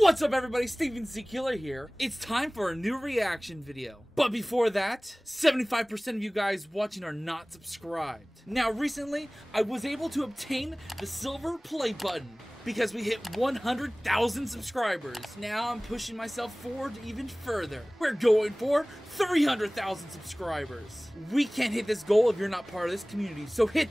What's up everybody, Steven Z Killer here. It's time for a new reaction video. But before that, 75% of you guys watching are not subscribed. Now recently, I was able to obtain the silver play button because we hit 100,000 subscribers. Now I'm pushing myself forward even further. We're going for 300,000 subscribers. We can't hit this goal if you're not part of this community, so hit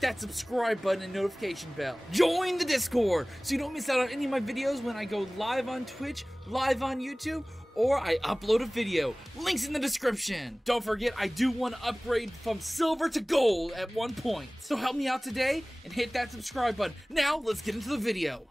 that subscribe button and notification bell. Join the Discord so you don't miss out on any of my videos when I go live on Twitch, live on YouTube, or I upload a video. Links in the description. Don't forget, I do want to upgrade from silver to gold at one point. So help me out today and hit that subscribe button. Now, let's get into the video.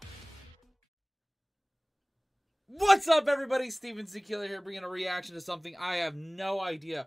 What's up, everybody? Steven Z Killer here, bringing a reaction to something I have no idea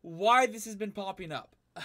why this has been popping up.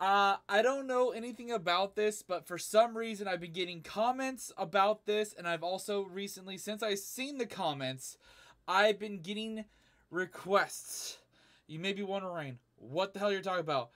Uh, I don't know anything about this, but for some reason I've been getting comments about this, and I've also recently, since I've seen the comments, I've been getting requests. You may be wondering what the hell you're talking about.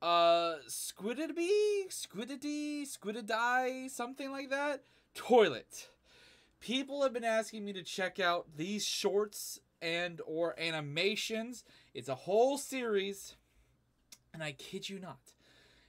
Uh, Squidity, Squidity, Squidity, something like that. Toilet. People have been asking me to check out these shorts and or animations. It's a whole series, and I kid you not.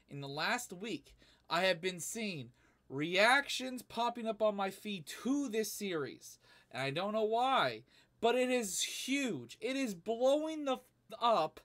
In the last week, I have been seeing reactions popping up on my feed to this series. And I don't know why, but it is huge. It is blowing the up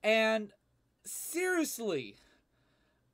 and seriously,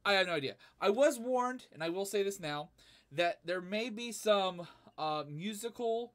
I have no idea. I was warned, and I will say this now, that there may be some uh, musical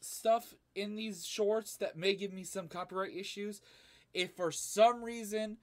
stuff in these shorts that may give me some copyright issues. If for some reason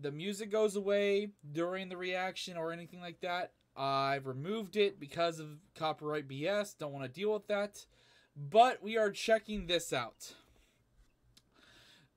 the music goes away during the reaction or anything like that, I've removed it because of copyright BS. Don't want to deal with that. But we are checking this out.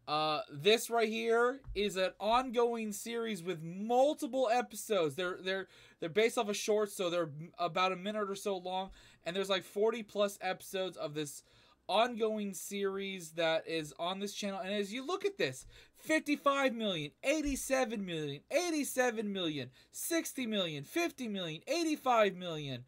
Uh, this right here is an ongoing series with multiple episodes. They're they're they're based off of shorts, so they're about a minute or so long, and there's like 40 plus episodes of this ongoing series that is on this channel. And as you look at this, 55 million, 87 million, 87 million, 60 million, 50 million, 85 million,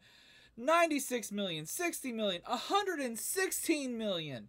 96 million, 60 million, 116 million.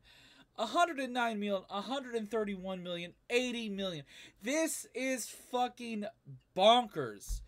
109 million, 131 million, 80 million. This is fucking bonkers.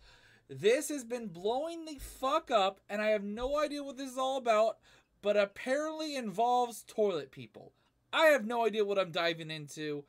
This has been blowing the fuck up, and I have no idea what this is all about, but apparently involves toilet people. I have no idea what I'm diving into.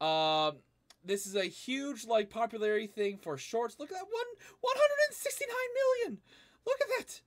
Um, this is a huge like popularity thing for shorts. Look at that one, 169 million. Look at that,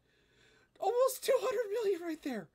almost 200 million right there.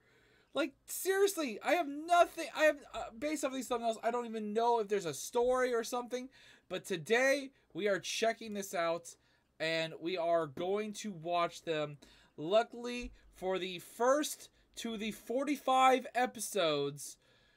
Like seriously, I have nothing. I have uh, based off these thumbnails. I don't even know if there's a story or something. But today we are checking this out, and we are going to watch them. Luckily, for the first to the 45 episodes,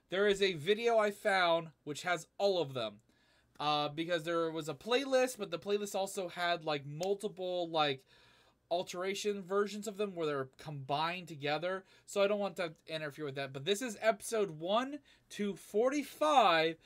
there is a video I found which has all of them. Uh, because there was a playlist, but the playlist also had like multiple like alteration versions of them where they're combined together. So I don't want to interfere with that. But this is episode 1 to 45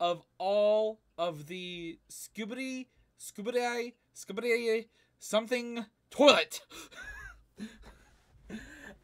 of all of the Scooby Scooby Scooby something toilet.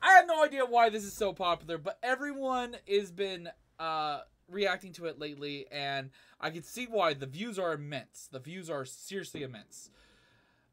I have no idea why this is so popular, but everyone has been uh, reacting to it lately, and I can see why. The views are immense. The views are seriously immense.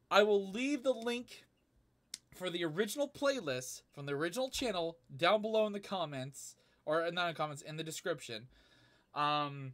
I will leave the link for the original playlist from the original channel down below in the comments, or not in the comments, in the description. Um,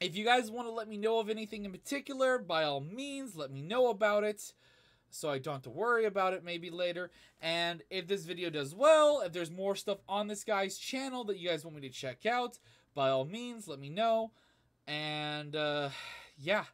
if you guys want to let me know of anything in particular, by all means, let me know about it so I don't have to worry about it maybe later. And if this video does well, if there's more stuff on this guy's channel that you guys want me to check out, by all means, let me know. And uh, yeah,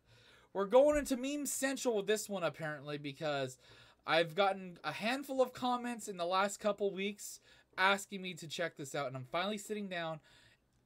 we're going into Meme Central with this one apparently because I've gotten a handful of comments in the last couple weeks asking me to check this out, and I'm finally sitting down.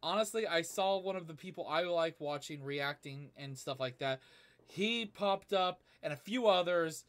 Honestly, I saw one of the people I like watching reacting and stuff like that. He popped up, and a few others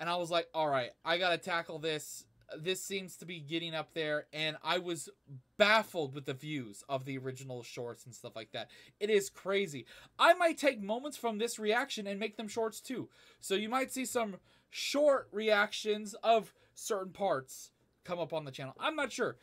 and I was like, all right, I got to tackle this. This seems to be getting up there, and I was baffled with the views of the original shorts and stuff like that. It is crazy. I might take moments from this reaction and make them shorts too. So you might see some short reactions of certain parts come up on the channel. I'm not sure.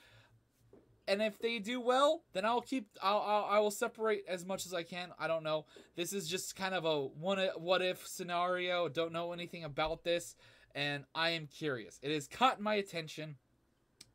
and if they do well, then I'll keep. I'll, I'll I will separate as much as I can. I don't know. This is just kind of a one what if scenario. Don't know anything about this, and I am curious. It has caught my attention.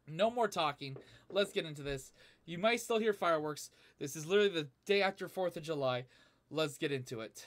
No more talking. Let's get into this. You might still hear fireworks. This is literally the day after Fourth of July. Let's get into it.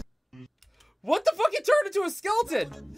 What the fuck? It turned into a skeleton.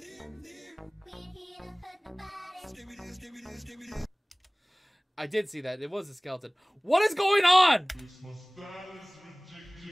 I did see that. It was a skeleton. What is going on?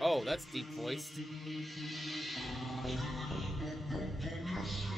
Oh, that's deep voiced.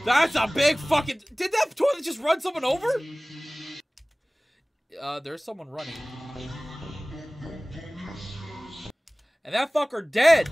That's a big fucking. Did that toilet just run someone over? Uh, there's someone running. And that fucker dead.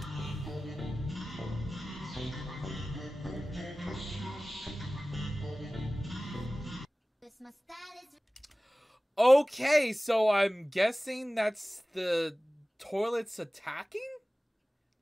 Okay, so I'm guessing that's the toilets attacking?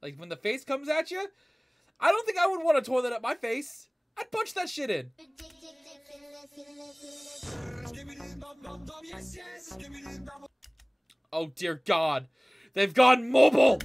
Like when the face comes at you? I don't think I would want a toilet at my face. I'd punch that shit in. Oh dear God. They've gone mobile!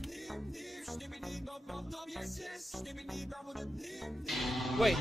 Wait.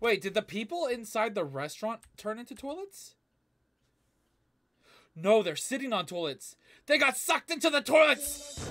Wait, did the people inside the restaurant turn into toilets? No, they're sitting on toilets. They got sucked into the toilets!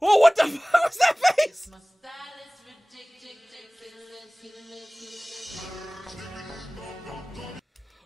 Oh, what the fuck was that face?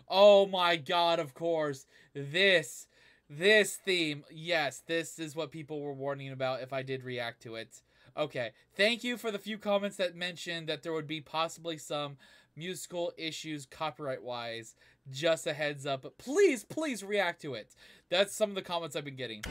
Oh my god, of course. This, this theme. Yes, this is what people were warning about if I did react to it. Okay, thank you for the few comments that mentioned that there would be possibly some musical issues copyright-wise. Just a heads up. Please, please react to it. That's some of the comments I've been getting.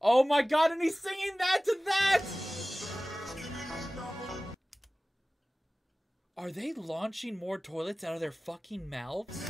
Oh my god, and he's singing that to that! Are they launching more toilets out of their fucking mouths?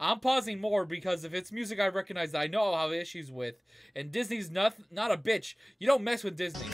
I'm pausing more because if it's music I recognize that I know I'll have issues with, and Disney's not, not a bitch, you don't mess with Disney.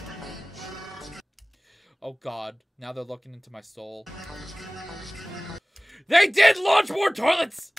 Oh god, now they're looking into my soul. They did launch more toilets!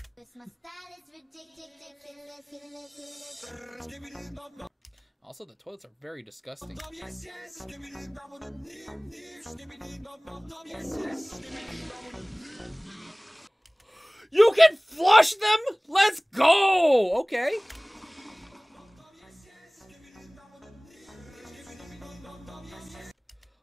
Also, the toilets are very disgusting. You can flush them? Let's go! Okay.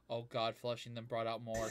Oh god, flushing them brought out more.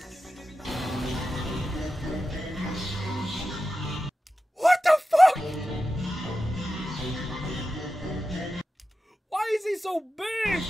So big?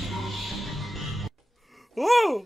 Oh!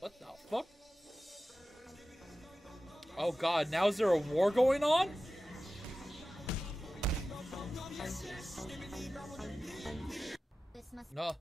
What the fuck? Oh god, now is there a war going on? No.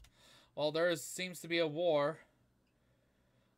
Well, there is, seems to be a war.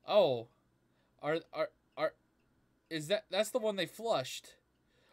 Oh. Are are are is that that's the one they flushed?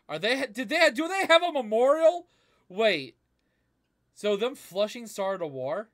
Are they did they do they have a memorial? Wait. So them flushing started a war?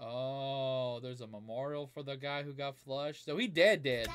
Oh, there's a memorial for the guy who got flushed. So he dead dead.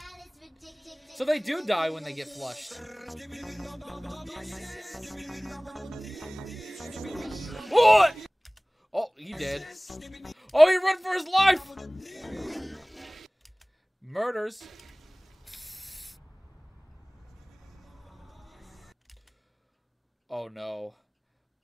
So they do die when they get flushed. Oh! Oh, he did. Oh, he run for his life! Murders. Oh no.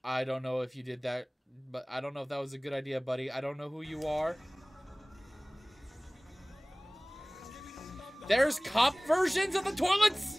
I don't know if you did that, but I don't know if that was a good idea, buddy. I don't know who you are. There's cop versions of the toilets!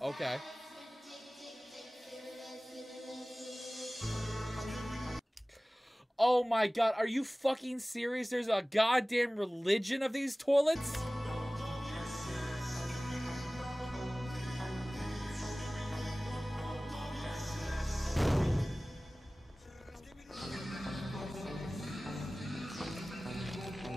Okay. Oh my god, are you fucking serious? There's a goddamn religion of these toilets?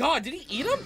God, did he eat him?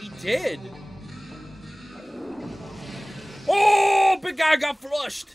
He did. Oh, big guy got flushed.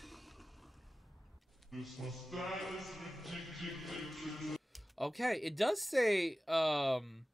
Okay, it does say um,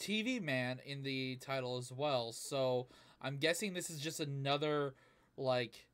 TV man in the title as well, so I'm guessing this is just another like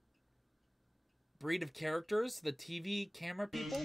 breed of characters, the TV camera people.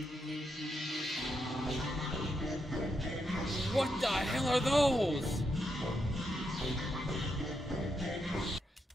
What the hell are those?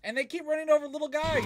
And they keep running over little guys.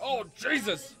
Oh, Jesus.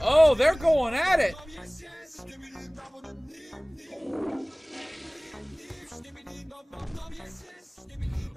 Oh, they're going at it.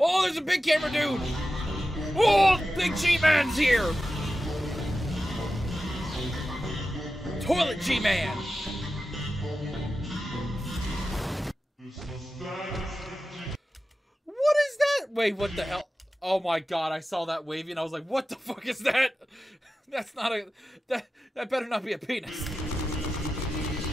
Oh, there's a big camera dude. Oh, big G-Man's here. Toilet G-Man. What is that? Wait, what the hell? Oh my god, I saw that wavy and I was like, what the fuck is that? That's not a that that better not be a penis.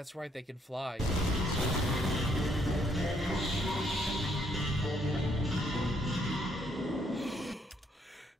That's right, they can fly.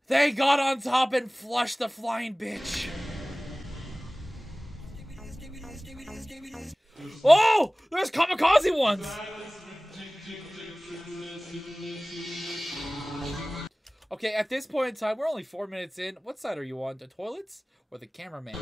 They got on top and flushed the flying bitch. Oh! There's kamikaze ones! Okay, at this point in time, we're only four minutes in. What side are you on? The toilets or the cameraman?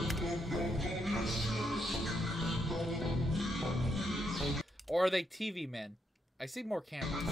Or are they TV men? I see more cameras.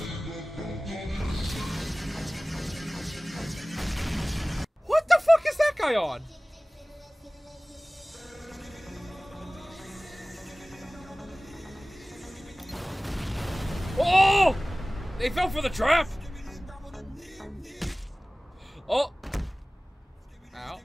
What the fuck is that guy on? Oh! They fell for the trap! Oh! Ow.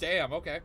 Damn, okay.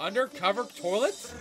Undercover toilet?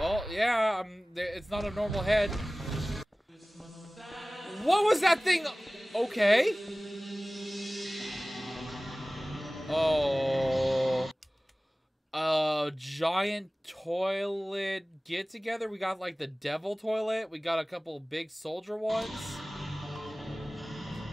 Oh, yeah, um, it's not a normal head. What was that thing? Okay. Oh. A giant toilet get together. We got like the devil toilet. We got a couple big soldier ones.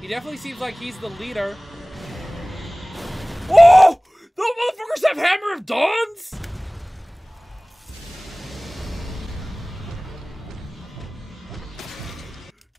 He definitely seems like he's the leader. Oh! The motherfuckers have Hammer of Dawns?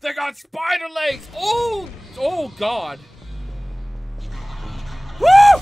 They got spider legs! Oh! Oh, God. Woo!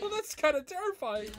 well, that's kind of terrifying.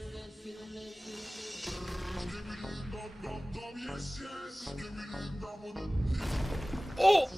Oh!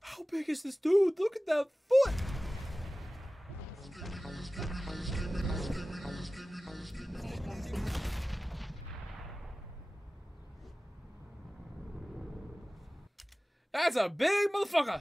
How big is this dude? Look at that foot! That's a big motherfucker!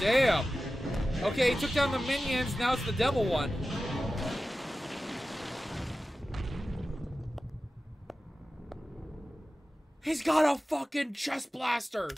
Damn! Okay, he took down the minions, now it's the devil one. He's got a fucking chest blaster!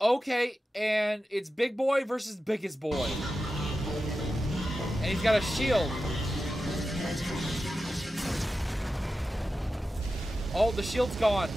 Okay, and it's Big Boy versus Biggest Boy. And he's got a shield. Oh, the shield's gone.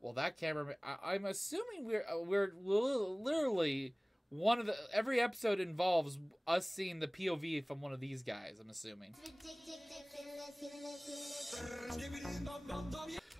Well, that camera. I, I'm assuming we're uh, we're literally one of the every episode involves us seeing the POV from one of these guys. I'm assuming.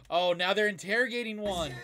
Oh, now they're interrogating one.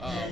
Uh-oh.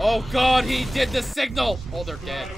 Oh god, he did the signal! Oh, they're dead.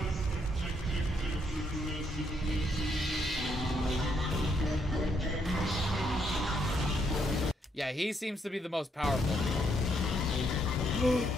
Yeah, he seems to be the most powerful.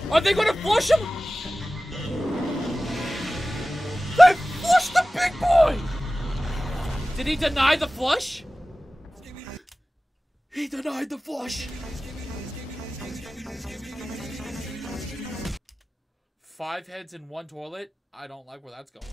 Are they gonna flush him? They flushed the big boy! Did he deny the flush? He denied the flush! Five heads in one toilet? I don't like where that's going.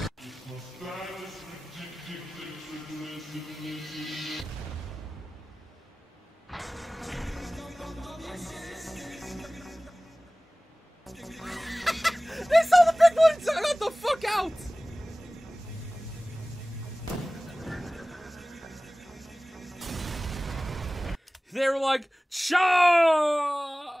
Like, cha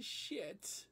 shit.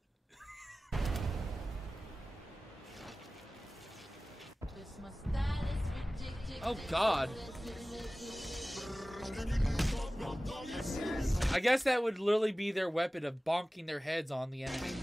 oh god. I guess that would literally be their weapon of bonking their heads on the enemy.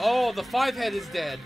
Oh, the five head is dead.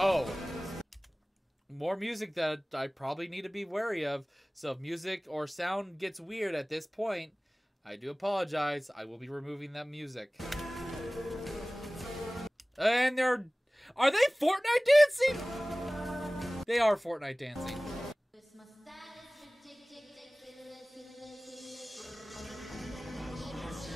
Oh. More music that I probably need to be wary of. So if music or sound gets weird at this point, I do apologize. I will be removing that music. And they're... Are they Fortnite dancing? They are Fortnite dancing.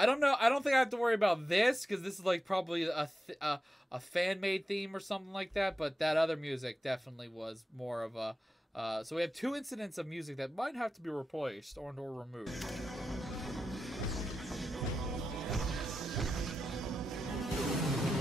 I don't know. I don't think I have to worry about this because this is like probably a a, a fan made theme or something like that. But that other music definitely was more of a. Uh, so we have two incidents of music that might have to be replaced or or removed.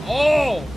Oh!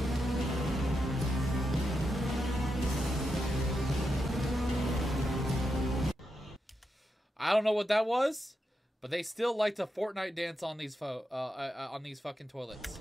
I don't know what that was. But they still like to Fortnite dance on these fo uh, uh, on these fucking toilets.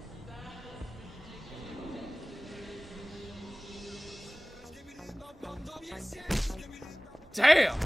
Damn!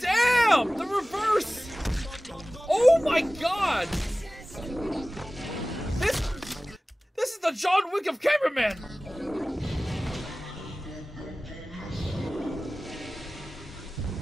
Damn! The reverse! Oh my god! This This is the John Wick of cameramen!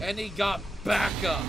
And he got back up.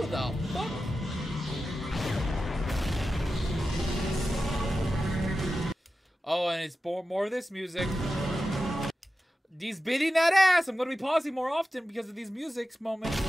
The fuck? Oh, and it's more, more of this music. He's beating that ass. I'm going to be pausing more often because of these music moments.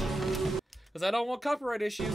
Because I don't want copyright issues.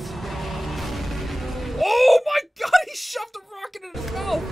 Oh my god, he shoved a rocket in his mouth.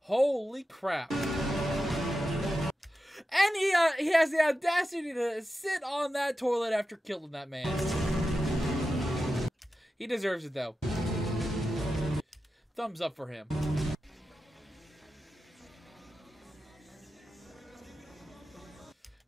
Holy crap. And he uh, he has the audacity to sit on that toilet after killing that man. He deserves it though. Thumbs up for him.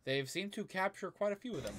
They've seemed to capture quite a few of them.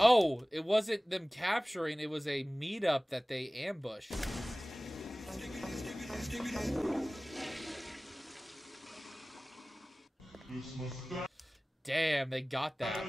Oh, it wasn't them capturing, it was a meetup that they ambushed. Damn, they got that.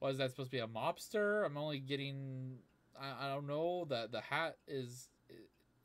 Was that supposed to be a mobster? I'm only getting, I, I don't know, the, the hat is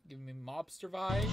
giving me mobster vibes.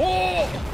Oh!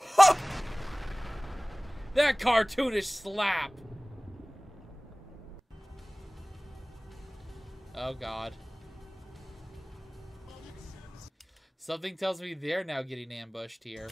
Huh! That cartoonish slap! Oh god. Something tells me they're now getting ambushed here.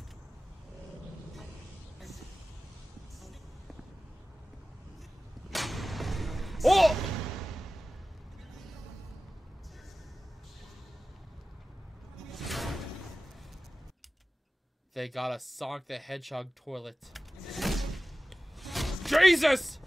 Oh! They got a Sonic the Hedgehog toilet. Jesus!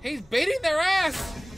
He's beating their ass!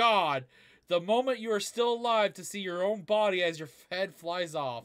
God, the moment you are still alive to see your own body as your head flies off.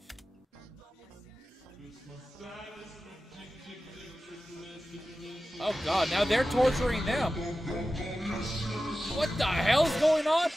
Oh god, now they're torturing them. What the hell's going on?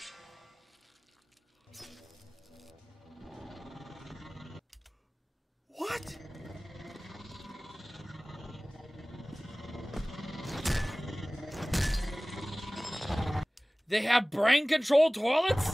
What? They have brain controlled toilets?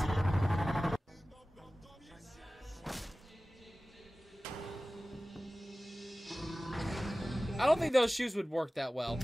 I don't think those shoes would work that well.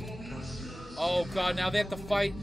Oh god, now they have to fight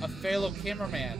a fellow cameraman.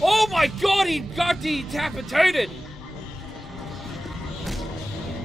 Oh my god, he got decapitated!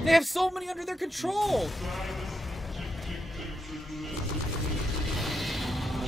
They have so many under their control!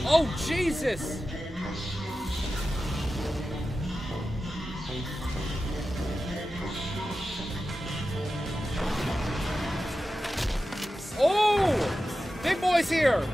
Oh, Jesus! Oh! Big boy's here!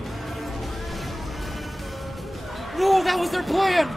No, that was their plan!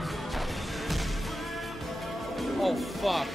Oh, fuck.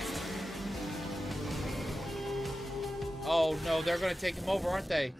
Oh, no, they're gonna take him over, aren't they?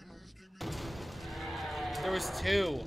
There was two.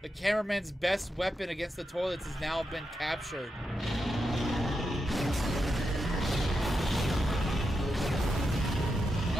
The cameraman's best weapon against the toilets has now been captured.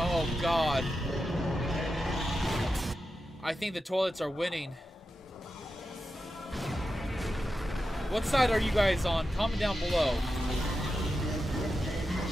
Oh, God. I think the toilets are winning. What side are you guys on? Comment down below.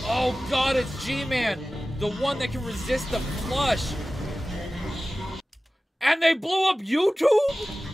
Oh, God, it's G-Man. The one that can resist the flush. And they blew up YouTube?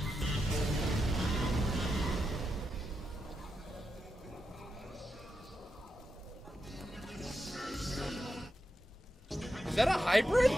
Hybrid?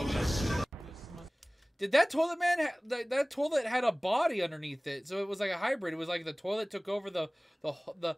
Did that toilet man? that, that toilet had a body underneath it, so it was like a hybrid. It was like the toilet took over the the the,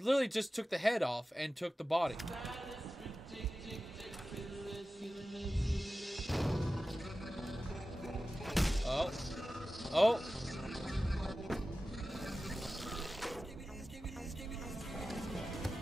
literally just took the head off and took the body. Oh, oh.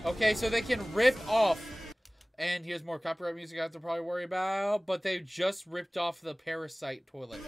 Okay, so they can rip off and here's more copyright music I have to probably worry about, but they just ripped off the parasite toilet.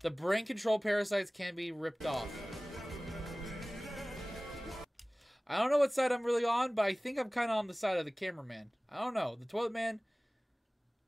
The brain control parasites can be ripped off. I don't know what side I'm really on, but I think I'm kind of on the side of the cameraman. I don't know. The toilet man,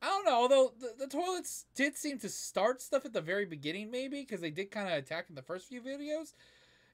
I don't know. Although the, the toilets did seem to start stuff at the very beginning, maybe, because they did kind of attack in the first few videos.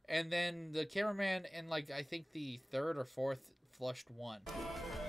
And then the cameraman in, like, I think the third or fourth flushed one.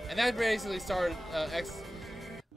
And that basically started, uh, ex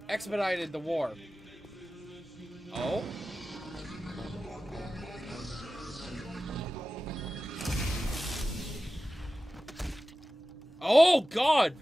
expedited the war. Oh? Oh, God!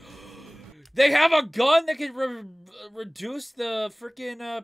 They have a gun that can re reduce the freaking uh,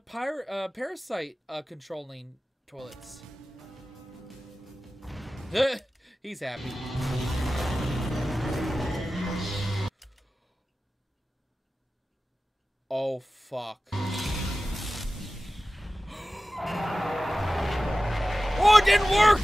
uh, parasite uh, controlling toilets. He's happy. Oh, fuck. oh, it didn't work!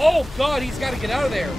Oh, God, he's got to get out of there.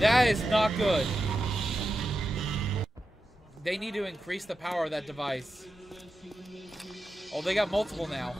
That is not good. They need to increase the power of that device. Oh, they got multiple now.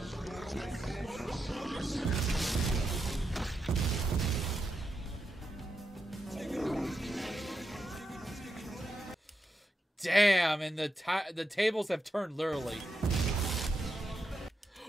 Damn, and the the tables have turned literally.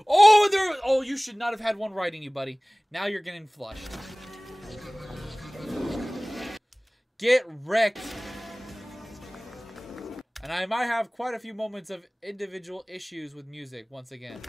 Oh, there. Oh, you should not have had one riding you, buddy. Now you're getting flushed. Get wrecked. And I might have quite a few moments of individual issues with music once again.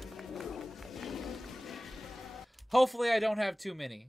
Hopefully I don't have too many.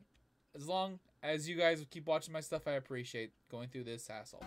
As long as you guys keep watching my stuff, I appreciate going through this hassle.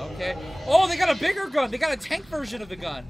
Okay. Oh, they got a bigger gun. They got a tank version of the gun.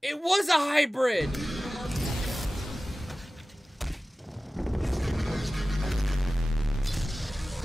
It was a hybrid.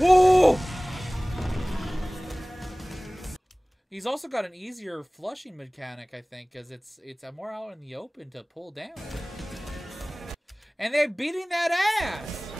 Oh! He's also got an easier flushing mechanic, I think, because it's it's more out in the open to pull down. And they're beating that ass!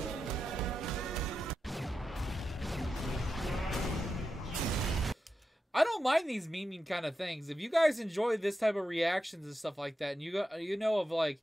I don't mind these memeing kind of things. If you guys enjoy this type of reactions and stuff like that, and you got, you know of like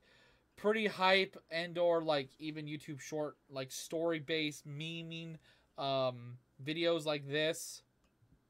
pretty hype and or like even YouTube short like story based memeing um, videos like this,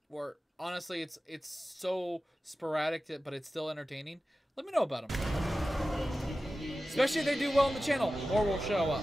where honestly it's it's so sporadic, but it's still entertaining. Let me know about them. Especially if they do well on the channel, more will show up.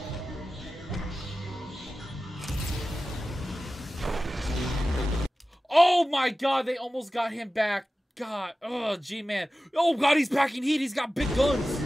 Oh my god, they almost got him back. God, oh, G-Man. Oh god, he's packing heat. He's got big guns.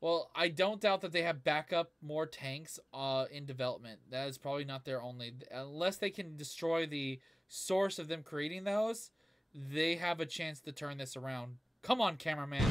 Well, I don't doubt that they have backup more tanks uh, in development. That is probably not their only. Unless they can destroy the source of them creating those, they have a chance to turn this around. Come on, cameraman.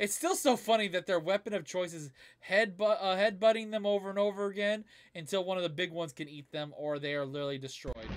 It's still so funny that their weapon of choice is head uh, headbutting them over and over again until one of the big ones can eat them or they are literally destroyed.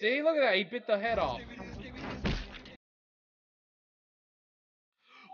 See, look at that. He bit the head off.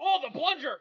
Oh, the plunger!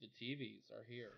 The TVs are here.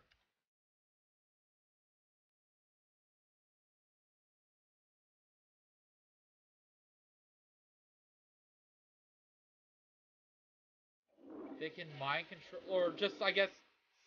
They can mind control, or just, I guess,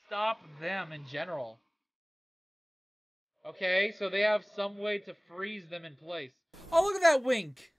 stop them in general. Okay, so they have some way to freeze them in place. Oh, look at that wink!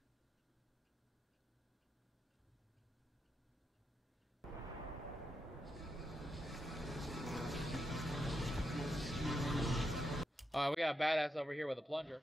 Alright, we got a badass over here with a plunger.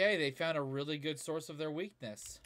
Okay, they found a really good source of their weakness.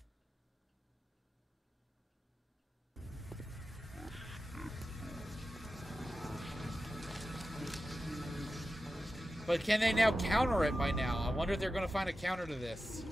But can they now counter it by now? I wonder if they're going to find a counter to this.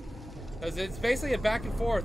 Because it's basically a back and forth.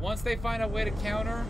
Once they find a way to counter...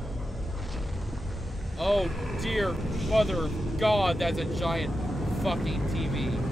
Oh, dear mother God, that's a giant fucking TV.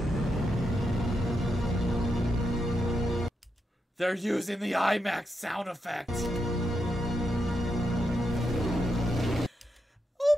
They're using the IMAX sound effect. Oh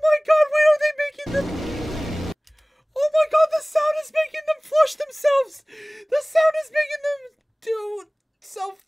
my god, why are they making them... Oh my god, the sound is making them flush themselves! The sound is making them do self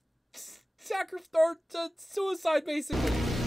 sacrifice or suicide, basically.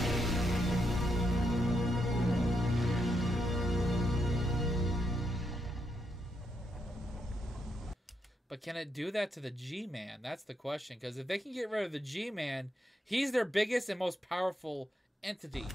Can it do that to the G-Man? That's the question. Because if they can get rid of the G-Man, he's their biggest and most powerful entity.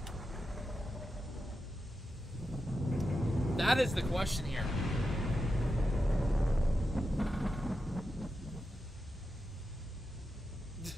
That is the question here.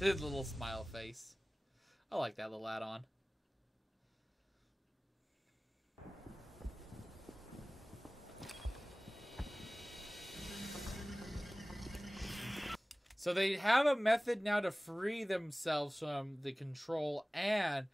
little smile face. I like that little add-on. So they have a method now to free themselves from the control and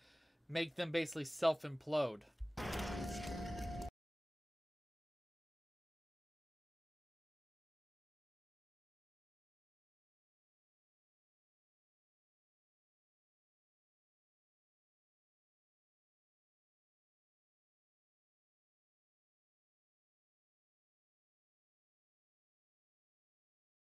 make them basically self-implode.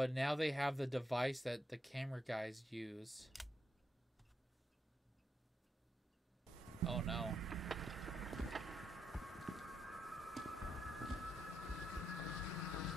But now they have the device that the camera guys use. Oh no.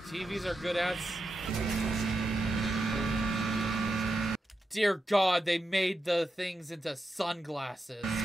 TVs are good ads. Dear God, they made the things into sunglasses.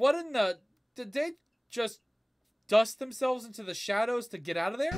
What in the... Did they just dust themselves into the shadows to get out of there?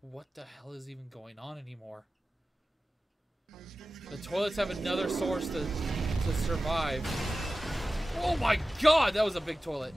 What the hell is even going on anymore? The toilets have another source to, to survive. Oh my god, that was a big toilet.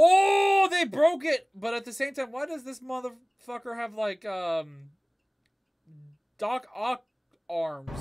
Oh, they broke it! But at the same time, why does this motherfucker have like, um, Doc Ock arms?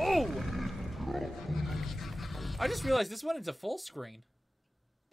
Oh! I just realized this went into full screen.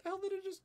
The hell did it just...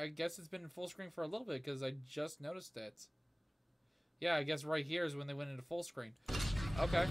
I guess it's been in full screen for a little bit because I just noticed it. Yeah, I guess right here is when they went into full screen. Okay.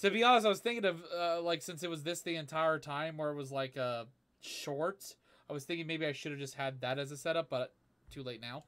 To be honest, I was thinking of, uh, like, since it was this the entire time where it was, like, a uh, short, I was thinking maybe I should have just had that as a setup, but too late now.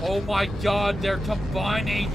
Oh my god, they're combining!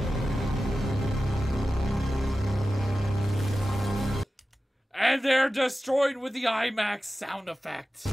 And they're destroyed with the IMAX sound effect!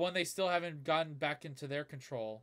One they still haven't gotten back into their control.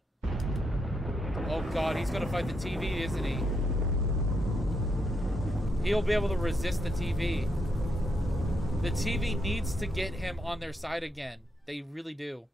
Oh god, he's gonna fight the TV, isn't he? He'll be able to resist the TV. The TV needs to get him on their side again. They really do.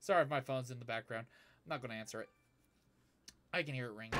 Sorry if my phone's in the background. Not to answer it. I can hear it ring.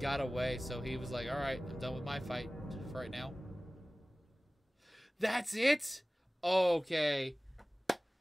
Got away, so he was like, alright, I'm done with my fight for right now. That's it? Okay.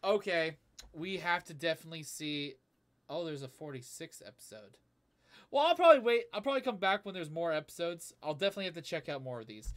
Okay. We have to definitely see... Oh, there's a 46 episode. Well, I'll probably wait. I'll probably come back when there's more episodes. I'll definitely have to check out more of these.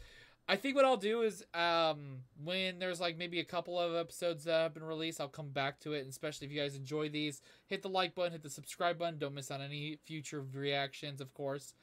I think what I'll do is um, when there's like maybe a couple of episodes that have been released, I'll come back to it. And especially if you guys enjoy these, hit the like button, hit the subscribe button. Don't miss out on any future reactions, of course.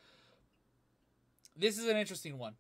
This is an interesting one.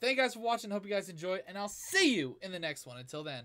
Thank you guys for watching. Hope you guys enjoy, and I'll see you in the next one. Until then,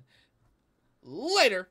later.